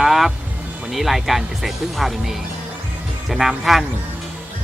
ครับ วันนี้รายการเกษตรพึ่งพาตนเอง จะนำท่าน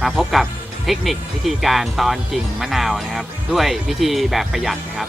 มาพบกับเทคนิควิธีการตอนกิ่งมะนาวนะครับ ด้วยวิธีแบบประหยัดนะครับ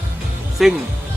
ซึ่ง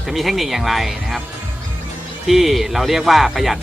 จะมีเทคนิคอย่างไรนะครับ ที่เราเรียกว่าประหยัด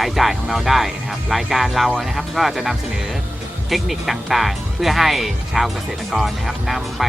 รายจ่ายของเราได้นะครับ รายการเรานะครับก็จะนำเสนอเทคนิคต่างๆ เพื่อให้ชาวเกษตรกรนะครับนำไป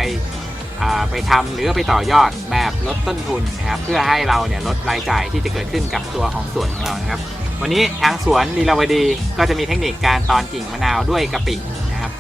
ไปทำหรือไปต่อยอดแบบลดต้นทุนนะครับเพื่อให้เราเนี่ยลดรายจ่ายที่จะเกิดขึ้นกับตัวของสวนของเรานะครับ วันนี้ทางสวนลีลาวดีก็จะมีเทคนิคการตอนกิ่งมะนาวด้วยกะปินะครับ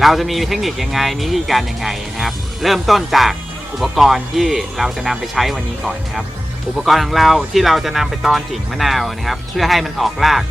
เราจะมีเทคนิคยังไงมีวิธีการยังไงนะครับ เริ่มต้นจากอุปกรณ์ที่เราจะนำไปใช้วันนี้ก่อนนะครับ อุปกรณ์ของเราที่เราจะนำไปตอนกิ่งมะนาวนะครับ เพื่อให้มันออกราก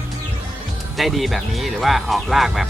ได้ดีแบบนี้หรือว่าออกรากแบบ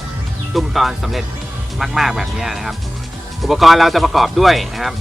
ตุ้มตอนสำเร็จมาก ๆแบบนี้นะครับ อุปกรณ์เราจะประกอบด้วยนะครับ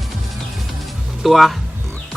ตัว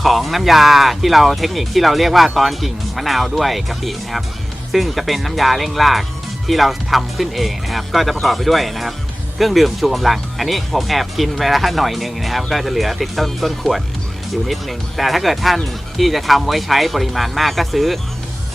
ของน้ำยาที่เราเทคนิคที่เราเรียกว่าตอนกิ่งมะนาวด้วยกะปินะครับ ซึ่งจะเป็นน้ำยาเร่งรากที่เราทำขึ้นเองนะครับ ก็จะประกอบไปด้วยนะครับ เครื่องดื่มชูกำลัง อันนี้ผมแอบกินไปแล้วหน่อยหนึ่งนะครับ ก็จะเหลือติดต้นต้นขวดอยู่นิดนึง แต่ถ้าเกิดท่านที่จะทำไว้ใช้ปริมาณมากก็ซื้อ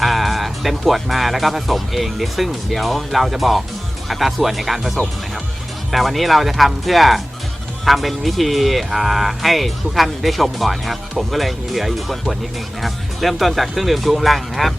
อเต็มขวดมาแล้วก็ผสมเองเดี๋ยวซึ่งเดี๋ยวเราจะบอกอัตราส่วนในการผสมนะครับ แต่วันนี้เราจะทำเพื่อ ทำเป็นวิธีให้ทุกท่านได้ชมก่อนนะครับ ผมก็เลยมีเหลืออยู่ขวดๆนิดนึงนะครับ เริ่มต้นจากเครื่องดื่มชูกำลังนะครับ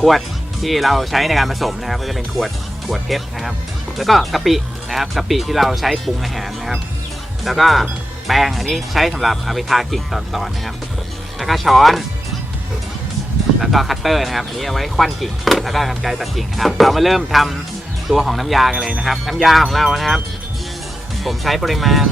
ขวดที่เราใช้ในการผสมนะครับ ก็จะเป็นขวดขวดเพชรนะครับ แล้วก็กะปินะครับกะปิที่เราใช้ปรุงอาหารนะครับ แล้วก็แป้งอันนี้ใช้สำหรับเอาไปทากิ่งตอนๆนะครับ แล้วก็ช้อน แล้วก็คัตเตอร์นะครับ อันนี้เอาไว้ควันกิ่ง แล้วก็กรรไกรตัดกิ่งนะครับ เรามาเริ่มทำตัวของน้ำยากันเลยนะครับ น้ำยาของเรานะครับ ผมใช้ปริมาณ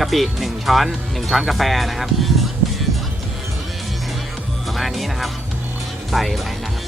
กะปิ 1 ช้อน 1 ช้อนกาแฟนะครับ ประมาณนี้นะครับ ใส่ไปนะครับ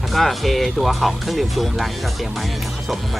แล้วก็เทตัวของเครื่องดื่มชูกำลังที่เราเตรียมไว้นะครับผสมลงไป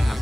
นะครับ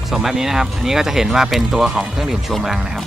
ผสมแบบนี้นะครับ อันนี้ก็จะเห็นว่าเป็นตัวของเครื่องดื่มชูกำลังนะครับ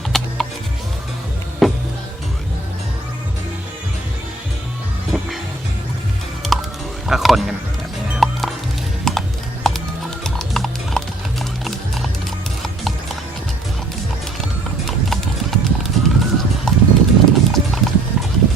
ก็คนกันแบบนี้ครับ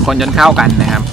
คนจนเข้ากันนะครับ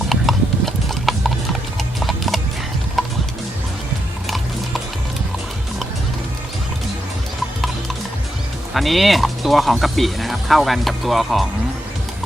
ตอนนี้ตัวของกะปินะครับเข้ากันกับตัวของ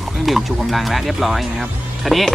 เครื่องดื่มชูกำลังแล้วเรียบร้อยนะครับทีนี้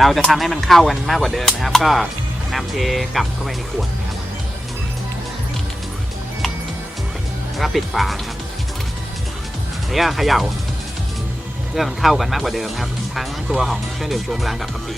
เราจะทำให้มันเข้ากันมากกว่าเดิมนะครับ ก็นำเทกลับเข้าไปในขวดนะครับ แล้วก็ปิดฝานะครับแล้วก็เขย่าเพื่อมันเข้ากันมากกว่าเดิมครับ ทั้งตัวของเครื่องดื่มชูกำลังกับกะปิ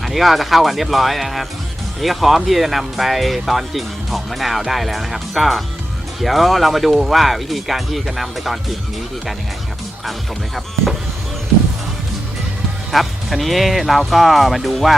อันนี้ก็จะเข้ากันเรียบร้อยนะครับอันนี้ก็พร้อมที่จะนำไปตอนกิ่งของมะนาวได้แล้วนะครับ ก็เดี๋ยวเรามาดูว่าวิธีการที่จะนำไปตอนกิ่งมีวิธีการยังไงครับตามชมเลยครับ ราวนี้เราก็มาดูว่า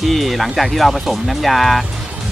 ที่หลังจากที่เราผสมน้ำยา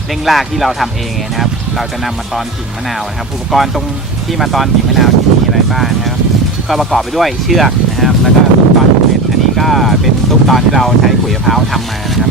เร่งรากที่เราทำเองนะครับ เราจะนำมาตอนกิ่งมะนาวนะครับ อุปกรณ์ตรงที่มาตอนกิ่งมะนาวมีอะไรบ้างนะครับ ก็ประกอบไปด้วยเชือกนะครับ แล้วก็ลูกตอนเม็ดอันนี้ก็เป็นลูกตอนที่เราใช้ขุยมะพร้าวทำมานะครับ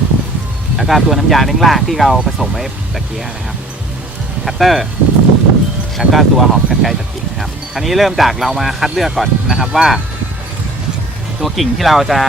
แล้วก็ตัวน้ำยาเร่งรากที่เราผสมไว้ตะเกียนะครับคัตเตอร์แล้วก็ตัวของกรรไกรตัดกิ่งนะครับคราวนี้เริ่มจากเรามาคัดเลือกก่อนนะครับว่า ตัวกิ่งที่เราจะ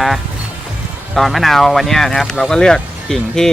ตอนมะนาววันนี้นะครับ เราก็เลือกกิ่งที่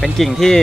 เป็นกิ่งที่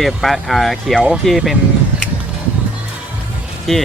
เขียวที่เป็นที่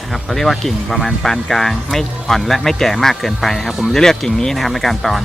นะครับเขาเรียกว่ากิ่งประมาณปานกลาง ไม่อ่อนและไม่แก่มากเกินไปนะครับ ผมจะเลือกกิ่งนี้นะครับในการตอน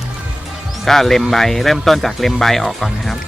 ก็เล็มใบเริ่มต้นจากเล็มใบออกก่อนนะครับ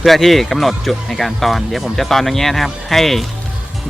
เพื่อที่กำหนดจุดในการตอน เดี๋ยวผมจะตอนตรงนี้นะครับ ให้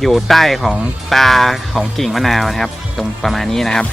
อยู่ใต้ของตาของกิ่งมะนาวนะครับ ตรงประมาณนี้นะครับ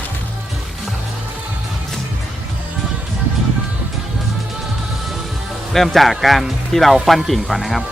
เริ่มจากการที่เราควันกิ่งก่อนนะครับ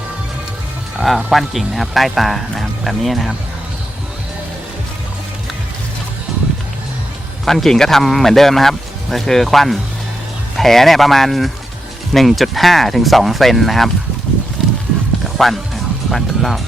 ควันกิ่งนะครับ ใต้ตานะครับแบบนี้นะครับควันกิ่งก็ทำเหมือนเดิมนะครับ ก็คือควันแผลเนี่ยประมาณ 1.5 ถึง 2 เซนนะครับก็ควันนครับควันเป็นรอบ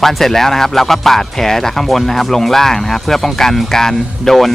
ควันเสร็จแล้วนะครับ เราก็ปาดแผลจากข้างบนนะครับ ลงล่างนะครับ เพื่อป้องกันการโดน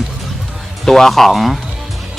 ตัวของ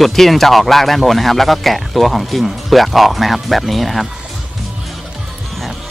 จุดที่มันจะออกรากด้านบนนะครับ แล้วก็แกะตัวของกิ่งเปลือกออกนะครับ แบบนี้นะครับ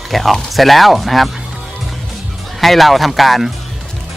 แกะออกเสร็จแล้วนะครับ ให้เราทำการ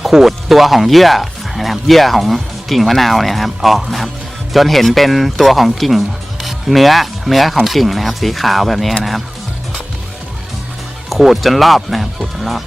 ขูดตัวของเยื่อนะครับเยื่อของกิ่งมะนาวเนี่ยครับออกนะครับ จนเห็นเป็นตัวของกิ่งเนื้อเนื้อของกิ่งนะครับ สีขาวแบบนี้นะครับ ขูดจนรอบนะครับขูดจนรอบ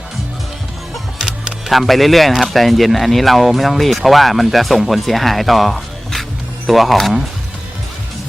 ทำไปเรื่อยๆนะครับใจเย็นๆอันนี้เราไม่ต้องรีบ เพราะว่ามันจะส่งผลเสียหายต่อ ตัวของ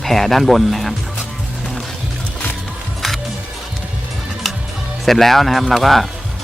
แผลด้านบนนะครับ เสร็จแล้วนะครับเราก็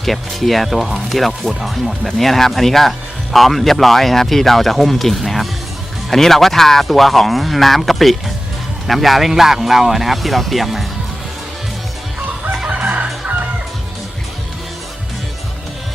เก็บเคลียร์ตัวของที่เราขูดออกให้หมดแบบนี้นะครับ อันนี้ก็พร้อมเรียบร้อยนะครับ ที่เราจะหุ้มกิ่งนะครับ อันนี้เราก็ทาตัวของน้ำกะปิ น้ำยาเร่งรากของเรานะครับ ที่เราเตรียมมา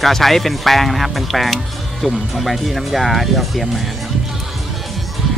ก็ใช้เป็นแปรงนะครับ เป็นแปรงจุ่มลงไปที่น้ำยาที่เราเตรียมมา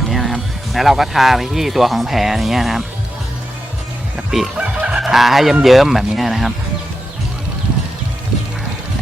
บนี้นะครับ แล้วเราก็ทาไปที่ตัวของแผลอย่างเงี้ยนะครับกะปิทาให้เยิ้มๆแบบนี้นะครับ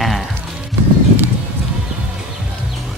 อ่า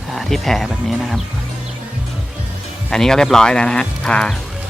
ทาที่แผลแบบนี้นะครับ อันนี้ก็เรียบร้อยแล้วนะฮะทา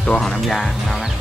ตัวของน้ำยาของเราแล้ว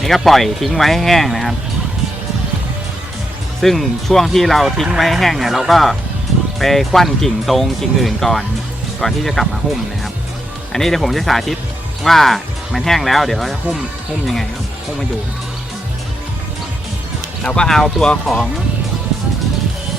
นี่ก็ปล่อยทิ้งไว้ให้แห้งนะครับ ซึ่งช่วงที่เราทิ้งไว้ให้แห้งเนี่ย เราก็ไปควันกิ่งตรงกิ่งอื่นก่อน ก่อนที่จะกลับมาหุ้มนะครับ อันนี้เดี๋ยวผมจะสาธิตว่ามันแห้งแล้วเดี๋ยวจะหุ้มหุ้มยังไงครับหุ้มมาดู เราก็เอาตัวของ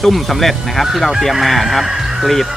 ตุ้มสำเร็จนะครับ ที่เราเตรียมมานะครับกรีด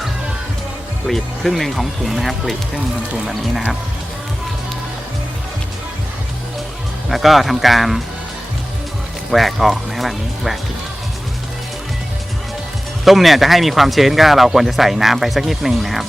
กรีดครึ่งหนึ่งของถุงนะครับกรีดครึ่งหนึ่งของถุงแบบนี้นะครับ แล้วก็ทำการแหวกออกนะครับแบบนี้แหวกกิ่งตุ้มเนี่ยจะให้มีความชื้นก็เราควรจะใส่น้ำไปสักนิดหนึ่งนะครับ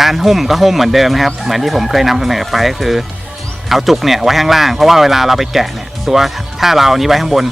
การหุ้มก็หุ้มเหมือนเดิมนะครับ เหมือนที่ผมเคยนำเสนอไปก็คือ เอาจุกเนี่ยไว้ข้างล่าง เพราะว่าเวลาเราไปแกะเนี่ยตัวถ้าเรานี้ไว้ข้างบน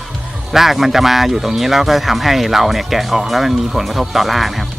รากมันจะมาอยู่ตรงนี้แล้วก็ทำให้เราเนี่ยแกะออกแล้วมันมีผลกระทบต่อรากนะครับ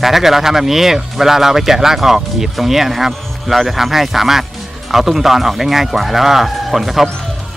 แต่ถ้าเกิดเราทำแบบนี้เวลาเราไปแกะรากออกกรีดตรงนี้นะครับ เราจะทำให้สามารถเอาตุ้มตอนออกได้ง่ายกว่า แล้วก็ผลกระทบ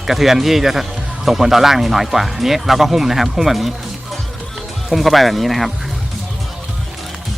กระเทือนที่จะส่งผลต่อรากนี่น้อยกว่าอันนี้เราก็หุ้มนะครับ หุ้มแบบนี้ หุ้มเข้าไปแบบนี้นะครับ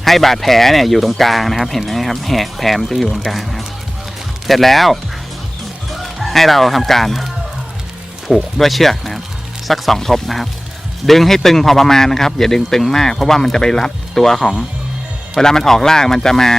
ให้บาดแผลเนี่ยอยู่ตรงกลางนะครับ เห็นไหมครับแหกแผลมันจะอยู่ตรงกลางนะครับ เสร็จแล้ว ให้เราทำการผูกด้วยเชือกนะครับ สักสองทบนะครับ ดึงให้ตึงพอประมาณนะครับ อย่าดึงตึงมาก เพราะว่ามันจะไปรัดตัวของ เวลามันออกรากมันจะมา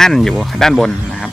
อั้นอยู่ด้านบนนะครับ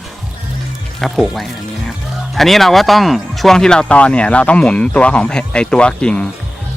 ก็ผูกไว้แบบนี้นะครับอันนี้เราก็ต้องช่วงที่เราตอนเนี่ย เราต้องหมุนตัวของไอตัวกิ่ง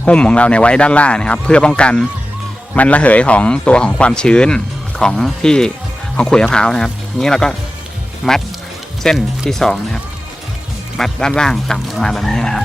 หุ้มของเราเนี่ยไว้ด้านล่างนะครับ เพื่อป้องกัน มันระเหยของตัวของความชื้นของที่ของขุยมะพร้าวนะครับนี้เราก็มัดเส้นที่สองนะครับ มัดด้านล่างต่ำลงมาแบบนี้นะครับ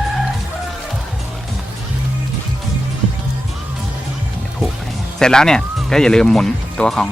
ผูกไปเสร็จแล้วเนี่ยก็อย่าลืมหมุนตัวของ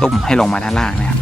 ตุ้มให้ลงมาด้านล่างนะครับ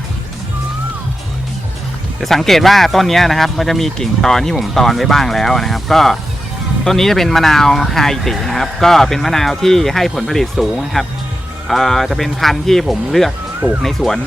จะสังเกตว่าต้นนี้นะครับ มันจะมีกิ่งตอนที่ผมตอนไว้บ้างแล้วนะครับ ก็ ต้นนี้จะเป็นมะนาวไฮตินะครับ ก็เป็นมะนาวที่ให้ผลผลิตสูงนะครับจะเป็นพันธุ์ที่ผมเลือกปลูกในสวน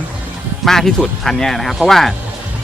มากที่สุดพันธุ์นี้นะครับ เพราะว่า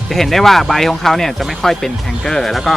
จะเห็นได้ว่าใบของเขาเนี่ยจะไม่ค่อยเป็นแคนเกอร์ แล้วก็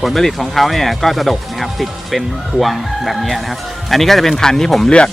ผลผลิตของเขาเนี่ยก็จะดกนะครับติดเป็นพวงแบบนี้นะครับ อันนี้ก็จะเป็นพันธุ์ที่ผมเลือก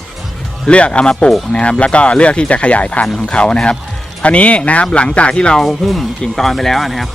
เลือกเอามาปลูกนะครับ แล้วก็เลือกที่จะขยายพันธุ์ของเขานะครับคราวนี้นะครับหลังจากที่เราหุ้มกิ่งตอนไปแล้วนะครับ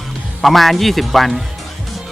ประมาณ 20 วัน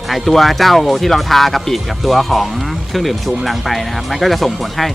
ไอตัวเจ้าที่เราทากะปิกับตัวของเครื่องดื่มชูมลังไปนะครับ มันก็จะส่งผลให้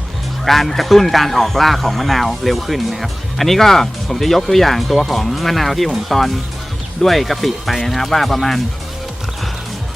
การกระตุ้นการออกราของมะนาวเร็วขึ้นนะครับ อันนี้ก็ผมจะยกตัวอย่างตัวของมะนาวที่ผมตอนด้วยกะปิไปนะครับ ว่าประมาณ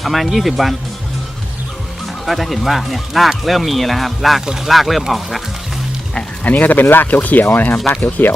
ประมาณ 20 วัน ก็จะเห็นว่าเนี่ยรากเริ่มมีแล้วครับรากรากเริ่มออกแล้วอันนี้ก็จะเป็นรากเขียวๆนะครับ รากเขียว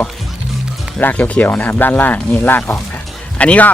ๆรากเขียวๆนะครับ ด้านล่างนี่รากออกนะอันนี้ก็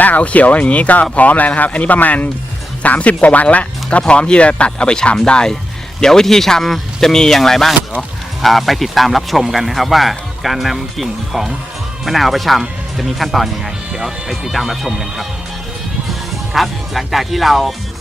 รากเขียวอย่างนี้ก็พร้อมแล้วนะครับ อันนี้ประมาณ 30 กว่าวันละก็พร้อมที่จะตัดเอาไปชำได้ เดี๋ยววิธีชำจะมีอย่างไรบ้างเดี๋ยวไปติดตามรับชมกันนะครับว่าการนำกิ่งของมะนาวไปชำจะมีขั้นตอนยังไง เดี๋ยวไปติดตามรับชมกันครับ ครับ หลังจากที่เรา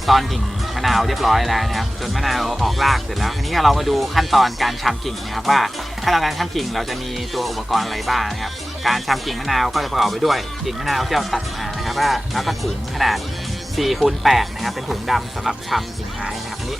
ตอนกิ่ง มะนาวเรียบร้อยแล้วนะครับจนมะนาวออกรากเสร็จแล้วทีนี้เรามาดูขั้นตอนการชำกิ่งนะครับว่าขั้นตอนการชำกิ่งเราจะมีตัวอุปกรณ์อะไรบ้างนะครับการชำกิ่งมะนาวก็จะประกอบไปด้วยกิ่งมะนาวที่เราตัดมานะครับว่าแล้วก็ถุงขนาด4คูณ8นะครับเป็นถุงดำสำหรับชำกิ่งไม้นะครับอันนี้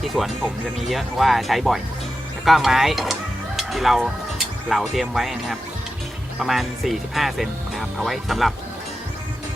ที่สวนผมจะมีเยอะเพราะว่าใช้บ่อย แล้วก็ไม้ที่เราเหลาเตรียมไว้นะครับ ประมาณ 45 เซนนะครับเอาไว้สำหรับ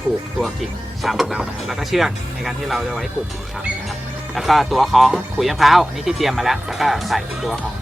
ผูกตัวกิ่ง ชำของเรานะครับแล้วก็เชือกในการที่เราจะไว้ผูกกิ่งชำนะครับ แล้วก็ตัวของขุยมะพร้าวอันนี้ที่เตรียมมาแล้ว แล้วก็ใส่ตัวของ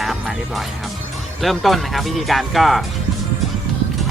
น้ำมาเรียบร้อยนะครับ เริ่มต้นนะครับ วิธีการก็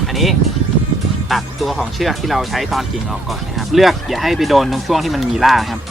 อันนี้ตัดตัวของเชือกที่เราใช้ตอนกิ่งออกก่อนนะครับ เลือกอย่าให้ไปโดนตรงช่วงที่มันมีรากนะครับ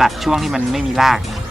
ตัดช่วงที่มันไม่มีรากนะครับ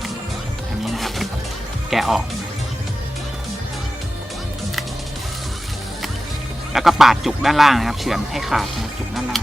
อันนี้นะครับ แกะออก แล้วก็ปาดจุกด้านล่างนะครับ เฉือนให้ขาดนะครับจุกด้านล่าง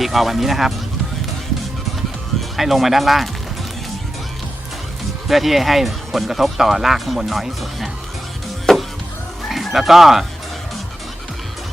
ฉีกออกแบบนี้นะครับ ให้ลงมาด้านล่าง เพื่อที่จะให้ผลกระทบต่อรากข้างบนน้อยที่สุดนะ แล้วก็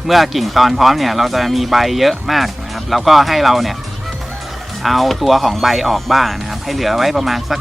เมื่อกิ่งตอนพร้อมเนี่ย เราจะมีใบเยอะมากนะครับ แล้วก็ให้เราเนี่ย เอาตัวของใบออกบ้างนะครับ ให้เหลือไว้ประมาณสัก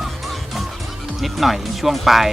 นิดหน่อยช่วงปลาย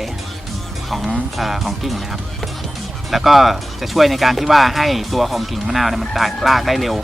ของอของกิ่งนะครับ แล้วก็จะช่วยในการที่ว่าให้ตัวของกิ่งมะนาวเนี่ยมันแตกรากได้เร็ว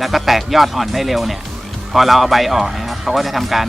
แล้วก็แตกยอดอ่อนได้เร็วเนี่ย พอเราเอาใบออกนะครับเขาก็จะทำการ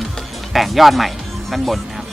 แตกยอดใหม่ด้านบนนะครับ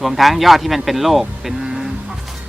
รวมทั้งยอดที่มันเป็นโรคเป็น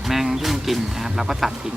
แมงที่มันกินนะครับ เราก็ตัดทิ้ง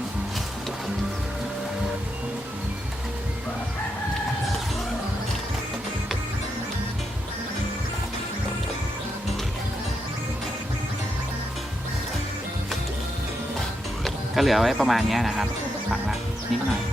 ก็เหลือไว้ประมาณนี้นะครับฝังละนิดหน่อย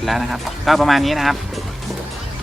ร็จแล้วนะครับ ก็ประมาณนี้นะครับ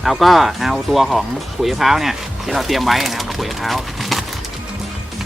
เราก็เอาตัวของขุยมะพร้าวเนี่ย ที่เราเตรียมไว้นะครับขุยมะพร้าว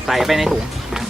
ใส่ไปในถุงนะ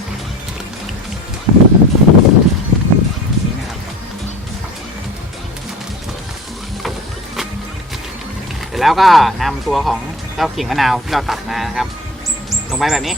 นี่นะครับ เสร็จแล้วก็นำตัวของเจ้ากิ่งมะนาวที่เราตัดมานะครับ ลงไปแบบนี้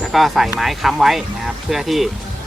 แล้วก็ใส่ไม้ค้ำไว้นะครับ เพื่อที่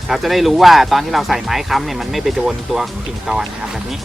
เราจะได้รู้ว่าตอนที่เราใส่ไม้ค้ำเนี่ยมันไม่ไปโดนตัวกิ่งตอนนะครับแบบนี้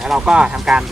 แล้วเราก็ทำการ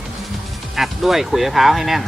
อัดด้วยขุยมะพร้าวให้แน่น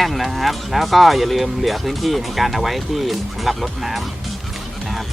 แน่นนะครับ แล้วก็อย่าลืมเหลือพื้นที่ในการเอาไว้ที่สำหรับรดน้ำนะครับ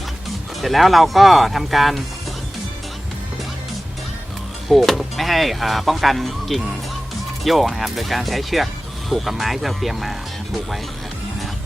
เสร็จแล้วเราก็ทำการผูกไม่ให้อ่าป้องกันกิ่งโยกนะครับ โดยการใช้เชือกผูกกับไม้ที่เราเตรียมมาผูกไว้แบบนี้นะครับ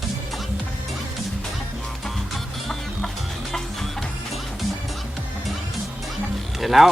เสร็จแล้ว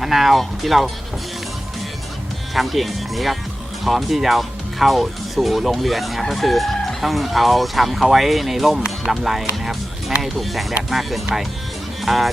มะนาวที่เราชำกิ่งอันนี้ก็พร้อมที่จะเอาเข้า สู่โรงเรือนนะครับก็คือต้องเอาชำเขาไว้ในร่มลำไรนะครับไม่ให้ถูกแสงแดดมากเกินไป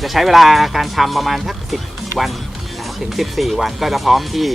จะใช้เวลาการชำประมาณสัก 10 วันนะครับถึง 14 วันก็จะพร้อมที่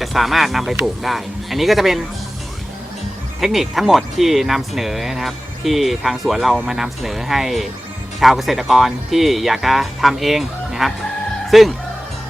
จะสามารถนำไปปลูกได้ อันนี้ก็จะเป็นเทคนิคทั้งหมดที่นำเสนอนะครับที่ทางสวนเรามานำเสนอให้ชาวเกษตรกรที่อยากจะทำเองนะครับ ซึ่ง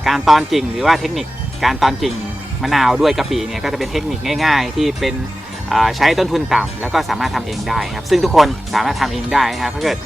การตอนกิ่งหรือว่าเทคนิคการตอนกิ่งมะนาวด้วยกะปิเนี่ยก็จะเป็นเทคนิคง่าย ๆ ที่เป็น ใช้ต้นทุนต่ำแล้วก็สามารถทำเองได้ครับซึ่งทุกคนสามารถทำเองได้นะครับถ้าเกิด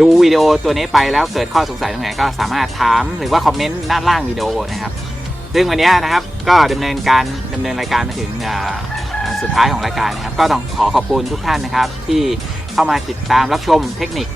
ดูวิดีโอตัวนี้ไปแล้วเกิดข้อสงสัยตรงไหนก็สามารถถามหรือว่าคอมเมนต์ด้านล่างวิดีโอนะครับ ซึ่งวันนี้นะครับก็ดำเนินการดำเนินรายการมาถึงสุดท้ายของรายการนะครับ ก็ต้องขอขอบคุณทุกท่านนะครับ ที่เข้ามาติดตามรับชมเทคนิค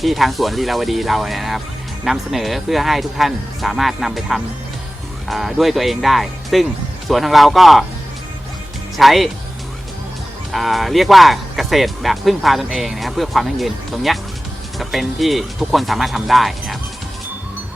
ที่ทางสวนลีลาวดีเราเนี่ยนะครับนำเสนอเพื่อให้ทุกท่านสามารถนำไปทำอ่าด้วยตัวเองได้ ซึ่งสวนของเราก็ ใช้เรียกว่าเกษตรแบบพึ่งพาตนเองนะครับเพื่อความยั่งยืนตรงเนี้ยจะเป็นที่ทุกคนสามารถทำได้นะครับ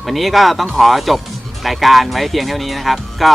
วันนี้ก็ต้องขอจบรายการไว้เพียงเท่านี้นะครับ ก็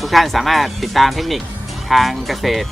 ทุกท่านสามารถติดตามเทคนิคทางเกษตร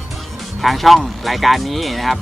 ทางช่องรายการนี้นะครับ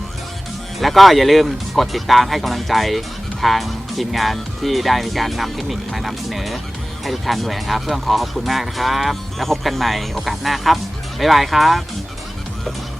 แล้วก็อย่าลืมกดติดตามให้กำลังใจทางทีมงานที่ได้มีการนำเทคนิคมานำเสนอให้ทุกท่านด้วยนะครับ เพื่อขอขอบคุณมากนะครับ แล้วพบกันใหม่โอกาสหน้าครับ บ๊ายบายครับ Thank you.